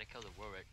Gotta kill the Warwick.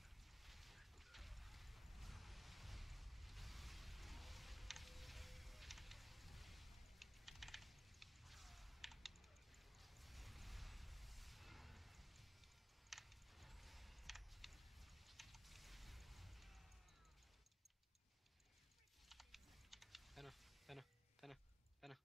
Penta, penta, penta, penta.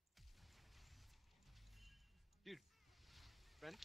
Dude. Ren.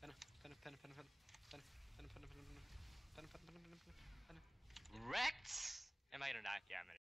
Penta, penta, penta, penta, penta. Penta, penta, penta, penta, penta. Penta, penta, penta, penta, penta, penta. Wrecked! Am I gonna die? Yeah, I'm gonna